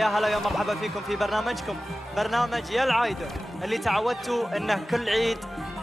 يا هلا يا مرحبا فيكم في برنامجكم. برنامج يا العايدة اللي تعودتوا إنه كل عيد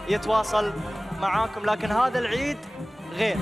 يتواصل معاكم لكن هذا العيد غير.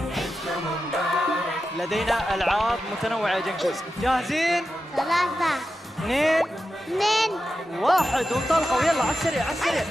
لدينا ألعاب متنوعة يا جنكوز جاهزين؟ ثلاثة. اثنين. اثنين. واحد وانطلقوا. يلا على السريع على السريع.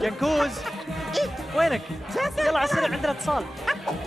جنكوز وينك؟ يلا على السريع عندنا اتصال.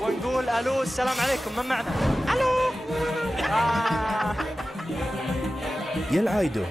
ونقول ألو السلام عليكم. من معنا؟ ألو. آه. يا العايدو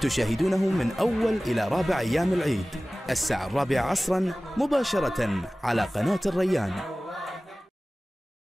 تشاهدونه من أول إلى رابع أيام العيد. الساعة الرابعة عصرا مباشرة على قناة الريان.